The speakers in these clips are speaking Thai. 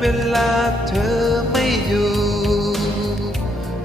เวลาเธอไม่อยู่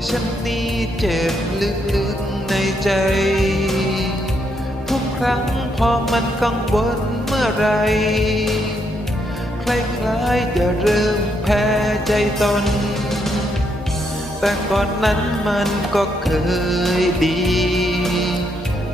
ฉันนี่เจ็บลึกๆในใจ ทุกครั้งพอมันกังวลเมื่อไร คล้ายๆจะเริ่มแพ้ใจตน แต่ก่อนนั้นมันก็เคยดี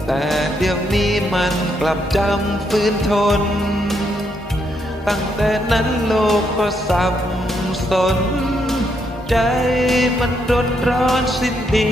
แต่เดี๋ยวนี้มันกลับจำฟื้นทน ตั้งแต่นั้นโลกก็สับสน ใจมันรนร้อนสิ้นดี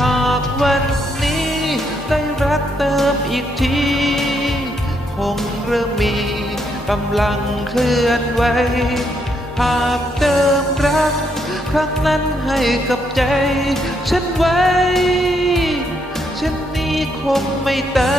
หากวันนี้ได้รักเติมอีกที คงเริ่มมีกำลังเคลื่อนไหวหากเติมรัก ครั้งนั้นให้กับใจ ฉันไว้ ฉันนี้คงไม่ตา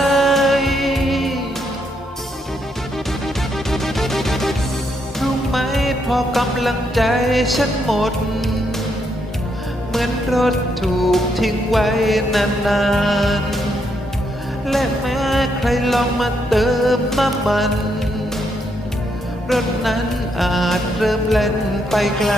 พอกำลังใจฉันหมด เหมือนรถถูกทิ้งไว้นานๆ และแม้ใครลองมาเติมน้ำมัน รถนั้นอาจเริ่มเล่นไปไกล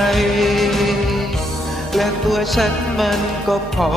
และตัวฉันมันก็พอ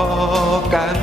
กัน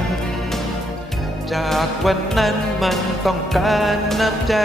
จากวันนั้นมันต้องการน้ำใจ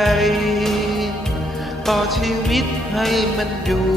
ต่อชีวิตให้มันอยู่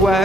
ไว้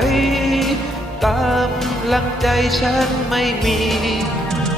ตามลังใจฉันไม่มี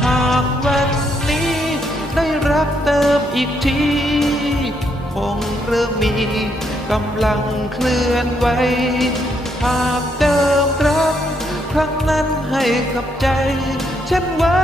หากวันนี้ได้รับเติมอีกทีคงเริ่มมีกำลังเคลื่อนไหวหากเติมรักครั้งนั้นให้กับใจ ฉันไว้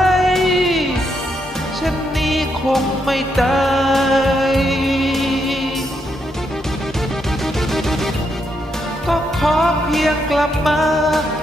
ฉันนี้คงไม่ตาย พียงกลับมา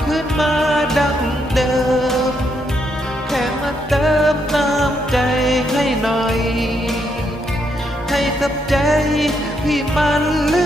ขึ้นมาดังเดิม แค่มาเติมน้ำใจให้หน่อย ให้กับใจที่มันเลือ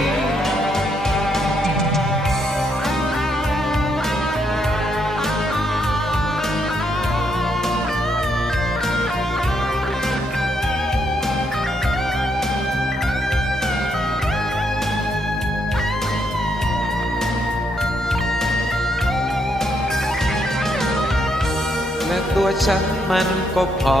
ตัวฉันมันก็พอ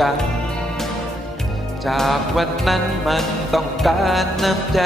กัน จากวันนั้นมันต้องการน้ำใจ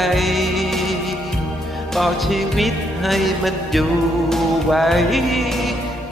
ต่อชีวิตให้มันอยู่ไว้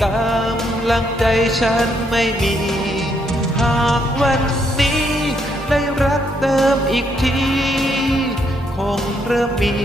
กำลังใจฉันไม่มี หากวันนี้ได้รักเติมอีกทีคงเริ่มมี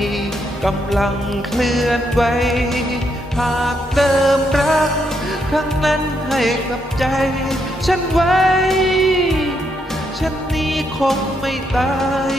กำลังเคลื่อนไหวหากเติมรัก ครั้งนั้นให้กับใจ ฉันไว้ ฉันนี้คงไม่ตาย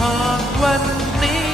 หากวันนี้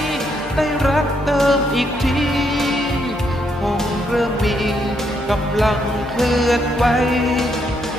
ได้รักเติมอีกที คงเริ่มมีกำลังเคลื่อนไหว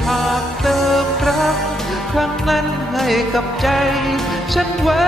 หากเติมรักครั้งนั้นให้กับใจ ฉันไว้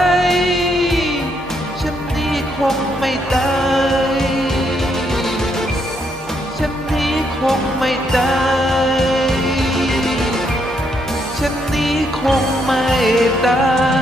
kita